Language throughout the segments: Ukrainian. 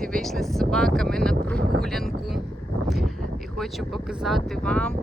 Друзі, вийшли з собаками на прогулянку і хочу показати вам,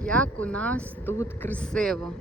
як у нас тут красиво.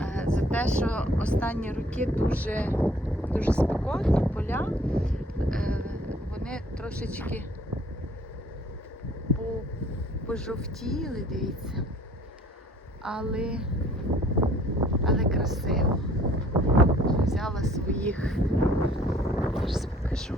Е, За те, що останні роки дуже, дуже спекотно, поля, е, вони трошечки пожовтіли, дивіться. Але, але красиво. Взяла своїх покажу.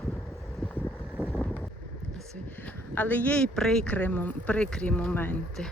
Але є і прикрі, прикрі моменти.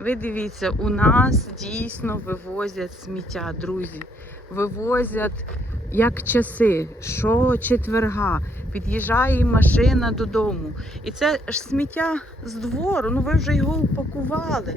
Ви дивіться, у нас дійсно вивозять сміття, друзі. Вивозять як часи, що четверга. Під'їжджає машина додому. І це ж сміття з двору, ну ви вже його упакували.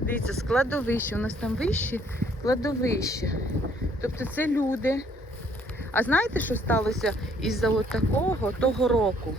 Дивіться, складовище, у нас там вище кладовище. Тобто це люди. А знаєте, що сталося із-за такого того року?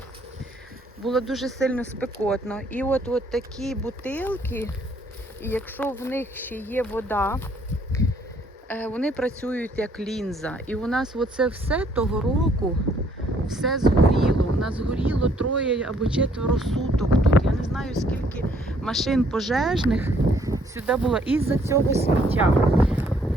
Було дуже сильно спекотно. І от, от такі бутилки, і якщо в них ще є вода, е, вони працюють як лінза. І у нас оце все того року все згоріло. У нас згоріло троє або четверо суток тут. Я не знаю, скільки машин пожежних сюди було із-за цього сміття.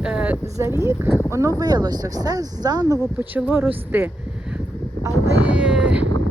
Е, За рік оновилося, все заново почало рости. Але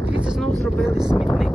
дивіться, знову зробили смітник.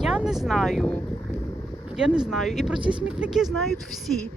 Я не знаю. Я не знаю. І про ці смітники знають всі.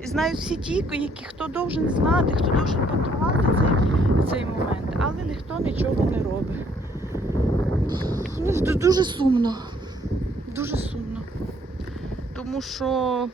І знають всі ті, які хто должен знати, хто должен патрулювати цей, цей момент. Але ніхто нічого не робить. Ну, Дуже сумно. Дуже сумно. Тому що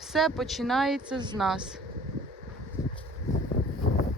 все починається з нас.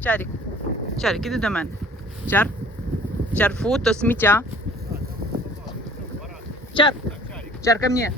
Чарік, Чарік, іди до мене. Чар. Чар, фото, сміття. Чар. Чар, ко мне.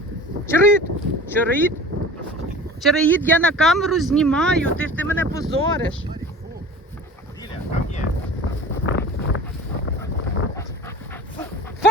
Чарит. Чарит. Чарит, я на камеру знімаю, ти, ти мене позориш. Лиля, ко мне. Фу!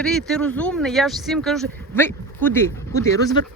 Чарит, ти розумний, я ж всім кажу, що- ви куди? Куди? Розвер...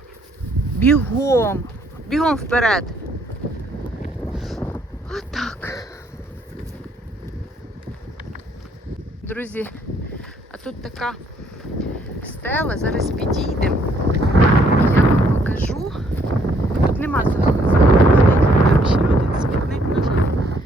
Бігом. Бігом вперед. Отак. Друззі, а тут така стела, зараз підійдемо. Я вам покажу. Тут нема зовсім смітника, ще один смітник, на.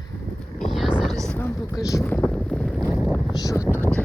І я зараз вам покажу, що тут.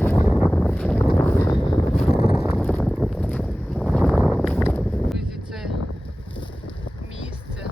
Друзі, це місце,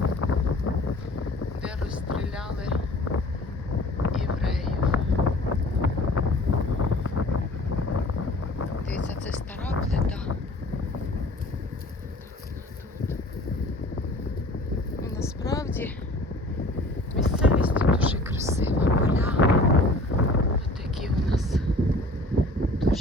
де розстріляли євреїв. Дивіться, це стара плита. Так, тут. Ну, Насправді місцевість тут дуже красива, поля. Ось такі у нас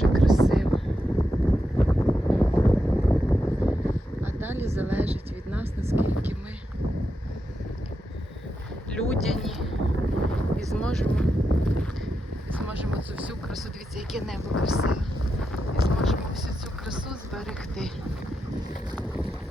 дуже красиво. А далі залежить від нас, наскільки ми людяні і зможемо, зможемо цю всю красу, дивіться, яке небо красиве. І зможемо всю цю красу зберегти.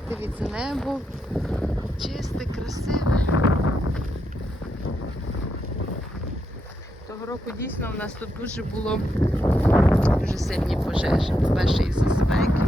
Дивіться, небо чисте, красиве. Того року дійсно у нас тут дуже було дуже сильні пожежі. По-перше, із-за спеки,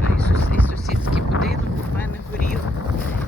і, сус- і сусідський будинок у мене горів.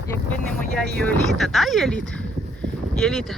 Якби не моя Іоліта, так, Іоліта? Іоліта,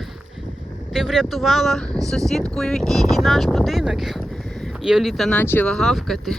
ти врятувала сусідкою і, і наш будинок. Іоліта почала гавкати,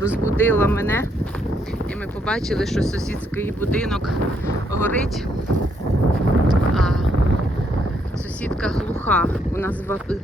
розбудила мене. І ми побачили, що сусідський будинок горить, сусідка глуха. Вона,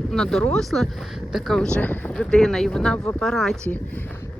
вона доросла, така вже людина, і вона в апараті.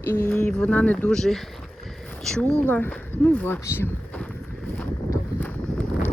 І вона не дуже чула. Ну, в общем,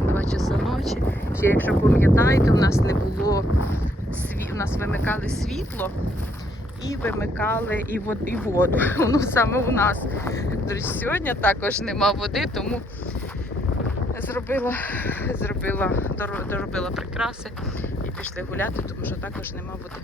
два часа ночі. Ще якщо пам'ятаєте, у нас не було у нас вимикали світло і вимикали і воду, і воду. Воно саме у нас. До речі, сьогодні також нема води, тому зробила, зробила, доробила прикраси і пішли гуляти, тому що також нема води.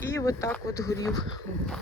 І отак от горів,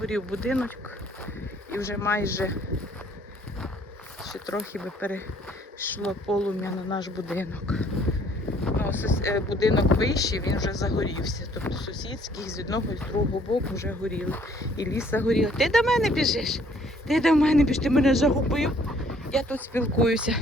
горів будинок, і вже майже ще трохи би пере, йшло полум'я на наш будинок. Ну, е, будинок вищий, він вже загорівся. Тобто сусідський з одного і з другого боку вже горіли. І ліса горіла. Ти до мене біжиш? Ти до мене біжиш, ти мене загубив. Я тут спілкуюся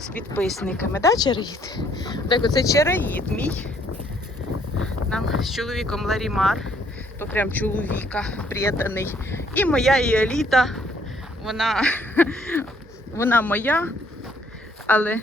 з підписниками, да, Чараїд? Так, оце Чараїд мій. Нам з чоловіком Ларімар, то прям чоловіка преданий. І моя Іоліта, вона, вона моя, але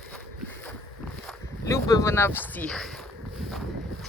любить вона всіх.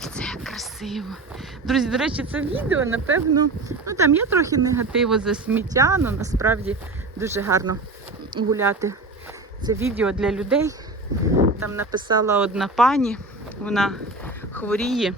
Це красиво. Друзі, до речі, це відео, напевно, ну там є трохи негативу за сміття, але насправді дуже гарно гуляти. Це відео для людей. Там написала одна пані, вона хворіє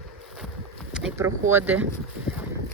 і проходить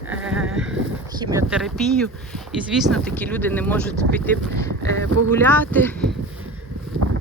е, хіміотерапію. І, звісно, такі люди не можуть піти е, погуляти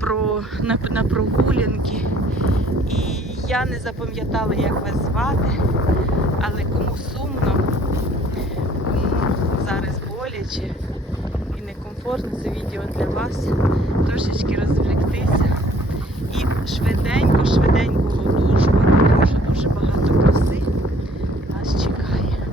про, на, на прогулянки. І я не запам'ятала, як вас звати, але кому сумно, кому зараз боляче і некомфортно, це відео для вас. Трошечки розвлектися і швиденько, швиденько одужувати, тому що дуже багато краси нас чекає.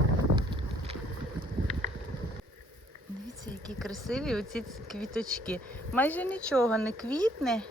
Дивіться, які красиві оці квіточки. Майже нічого не квітне,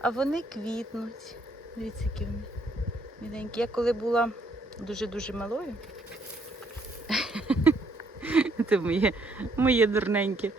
а вони квітнуть. Дивіться, які вони міленькі. Я коли була дуже-дуже малою. Це моє, моє дурненьке.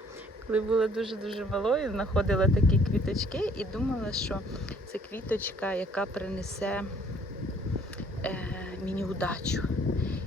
Коли була дуже-дуже малою, знаходила такі квіточки і думала, що це квіточка, яка принесе е, мені удачу.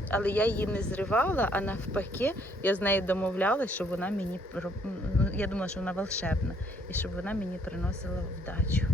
Але я її не зривала, а навпаки, я з нею домовлялася, що вона мені про- ну, я думала, що вона волшебна, і щоб вона мені приносила вдачу.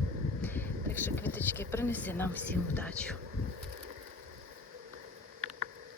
Так що, квіточки, принеси нам всім вдачу.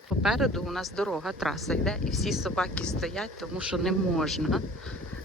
Попереду у нас дорога, траса йде, і всі собаки стоять, тому що не можна.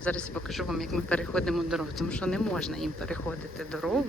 Зараз я покажу вам, як ми переходимо дорогу, тому що не можна їм переходити дорогу.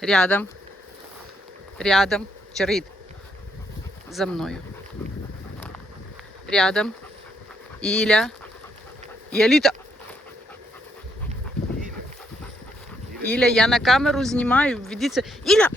Рядом. Рядом. Чарит. За мною. Рядом. Іля. Яліта. Іля, я на камеру знімаю. Ведіться. Іля!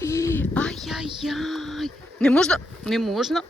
Ай-яй-яй. Не можна. Не можна.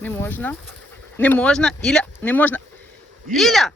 Не можна. Не можна. Іля, не можна. Іля!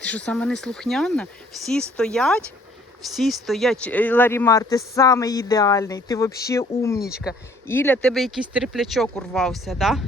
Ти що саме неслухняна? Всі стоять, всі стоять. Е, Ларімар, ти саме ідеальний, ти взагалі умнічка. Іля, тебе якийсь треплячок урвався, да?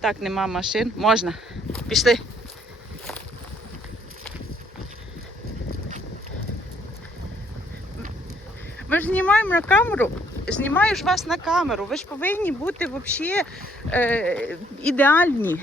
Так, нема машин. Можна. Пішли. Ми ж знімаємо на камеру. Знімаю ж вас на камеру. Ви ж повинні бути взагалі е, ідеальні.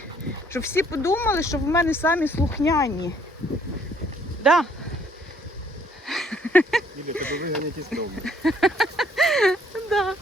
Щоб всі подумали, що в мене самі слухняні. Да. Или тебе виганять із дому. Да.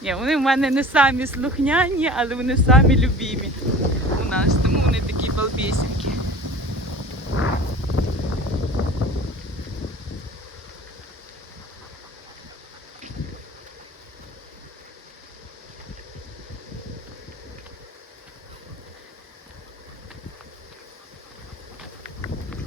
Ні, вони в мене не самі слухняні, але вони самі любімі у нас. Тому вони такі балбесенькі.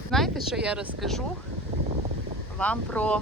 Знаєте, що я розкажу вам про,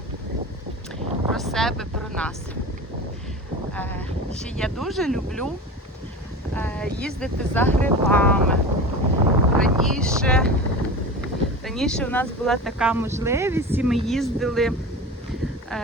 про себе, про нас? Е, ще я дуже люблю е, їздити за грибами. Раніше, раніше у нас була така можливість, і ми їздили е,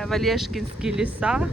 в Олешкінські ліса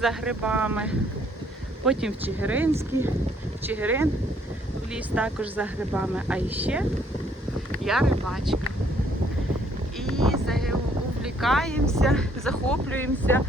за грибами. Потім в Чигиринський, в Чигирин в ліс також за грибами. А ще я рибачка. І увлікаємося, захоплюємося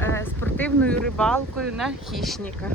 е, спортивною рибалкою на хищника.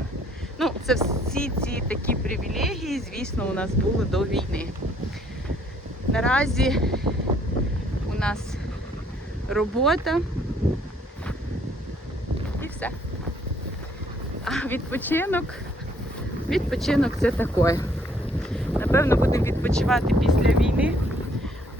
Ну, це всі ці такі привілегії, звісно, у нас були до війни. Наразі у нас робота і все. А відпочинок, відпочинок це таке. Напевно, будемо відпочивати після війни,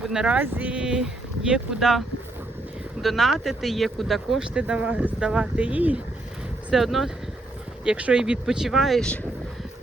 бо наразі є куди донатити, є куди кошти здавати. І все одно, якщо і відпочиваєш,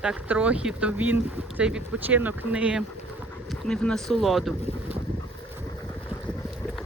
так трохи, то він цей відпочинок не, не в насолоду.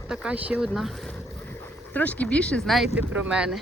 Така ще одна. Трошки більше знаєте про мене.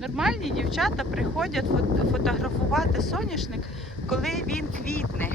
Нормальні дівчата приходять фотографувати соняшник, коли він квітне.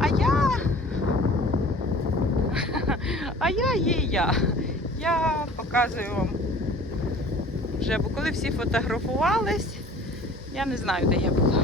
А я. А я є я. Я показую вам вже, бо коли всі фотографувались, я не знаю, де я була.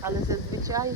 Але зазвичай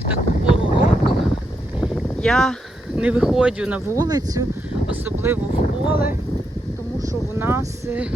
в таку пору року я не виходжу на вулицю, особливо в поле, у нас е,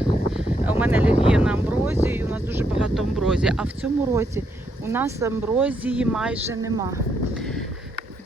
у мене алергія на амброзію, у нас дуже багато амброзії. А в цьому році у нас амброзії майже нема.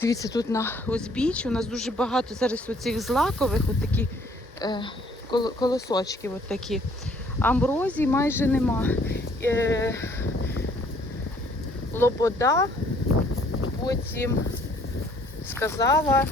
Дивіться, тут на узбіччі у нас дуже багато зараз оцих злакових, отакі е, кол- колосочків, от такі. Амброзії майже нема. Е, лобода, потім сказала,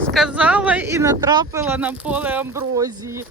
сказала і натрапила на поле амброзії.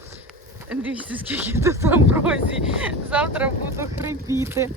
Дивіться, скільки тут амброзії. Завтра буду хрипіти.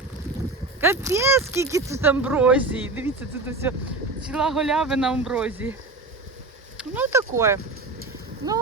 Капець, скільки тут амброзії. Дивіться, тут ось ціла голявина амброзії. Ну, таке. Ну,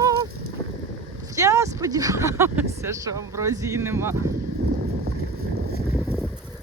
я сподівалася, що амброзії нема.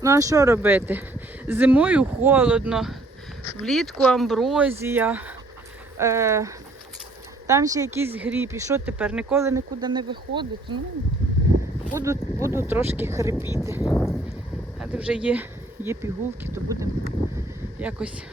Ну, а що робити? Зимою холодно, влітку амброзія, е, там ще якийсь гріб. І що тепер? Ніколи нікуди не виходить. Ну, буду, буду трошки хрипіти. А де вже є, є пігулки, то будемо якось.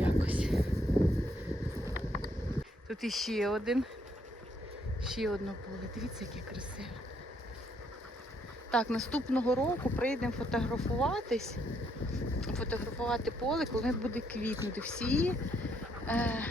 якось. Тут іще один. Ще одне поле. Дивіться, яке красиве. Так, наступного року прийдемо фотографуватись, фотографувати поле, коли буде квітнути. Всі, е,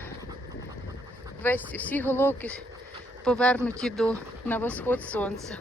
весь, всі головки повернуті до, на восход сонця.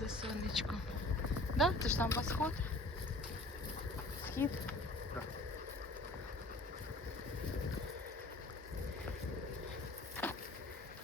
За сонечком. Да? Це ж там восход? Схід?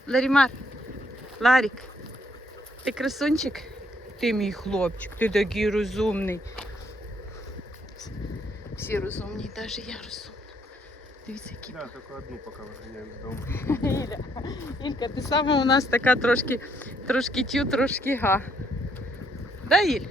Ларімар, Ларік, ти красунчик? Ти мій хлопчик, ти такий розумний. Всі розумні, навіть я розумна. Дивіться, які Да, тільки одну поки виганяємо з дому. Іля, Ілька, ти сама у нас така трошки, трошки тю, трошки га. Да, Іль?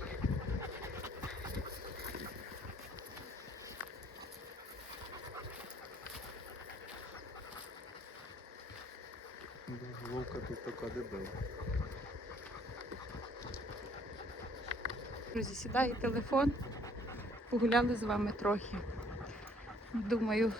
Друзі, сідає телефон. Погуляли з вами трохи. Думаю,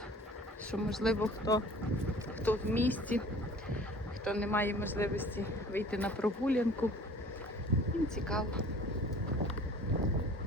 що можливо хто, хто в місті, хто не має можливості вийти на прогулянку. Їм цікаво.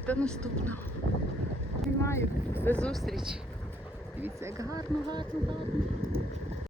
До наступного. Маю. До зустрічі. Дивіться, як гарно, гарно, гарно.